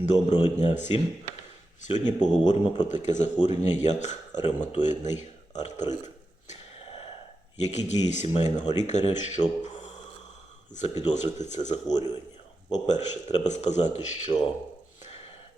Доброго дня всім. Сьогодні поговоримо про таке захворювання, як ревматоїдний артрит. Які дії сімейного лікаря, щоб запідозрити це захворювання? По-перше, треба сказати, що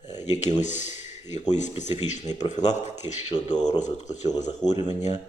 е, якихось, якоїсь специфічної профілактики щодо розвитку цього захворювання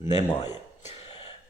немає.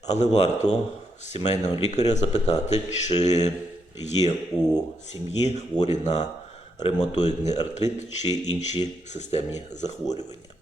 Але варто сімейного лікаря запитати, чи є у сім'ї хворі на ревматоїдний артрит чи інші системні захворювання.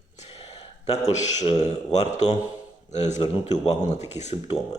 Також е, варто е, звернути увагу на такі симптоми: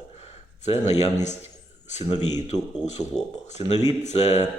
це наявність синовіїту у суглобах. Синовіт це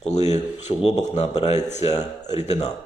коли в суглобах набирається рідина.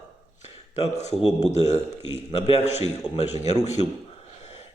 Так, суглоб буде такий набрякший, обмеження рухів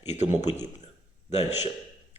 і тому подібне. Далі.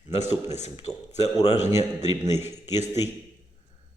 Наступний симптом це ураження дрібних кистей,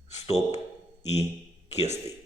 стоп і кистей.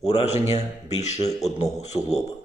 Ураження більше одного суглоба.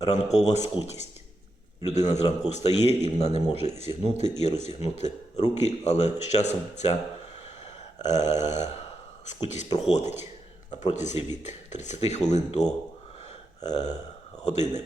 Ранкова скутість. Людина зранку встає і вона не може зігнути і розігнути руки, але з часом ця е, скутість проходить на протязі від 30 хвилин до е, години.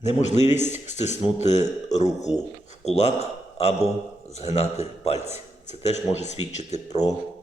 Неможливість стиснути руку в кулак або згинати пальці. Це теж може свідчити про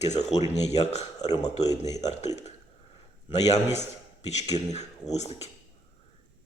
таке захворювання, як ревматоїдний артрит. Наявність підшкірних вузликів,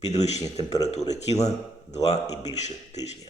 підвищення температури тіла 2 і більше тижня.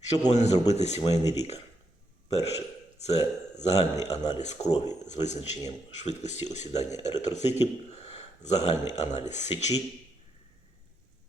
Що повинен зробити сімейний лікар? Перше це загальний аналіз крові з визначенням швидкості осідання еритроцитів, загальний аналіз сечі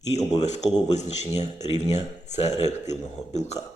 і обов'язково визначення рівня С реактивного білка.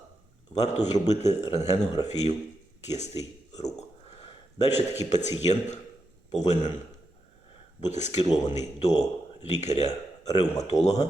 Варто зробити рентгенографію кистей рук. Далі такий пацієнт повинен бути скерований до лікаря-ревматолога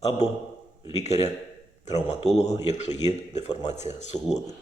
або лікаря-травматолога, якщо є деформація суглобів.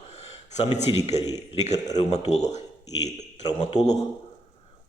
Саме ці лікарі, лікар-ревматолог і травматолог,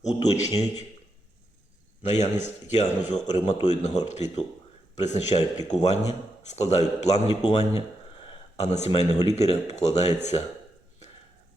уточнюють наявність діагнозу ревматоїдного артриту, призначають лікування, складають план лікування, а на сімейного лікаря покладається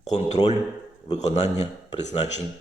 контроль виконання призначень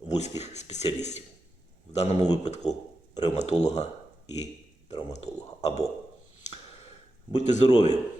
вузьких спеціалістів, в даному випадку ревматолога і травматолога. Або будьте здорові!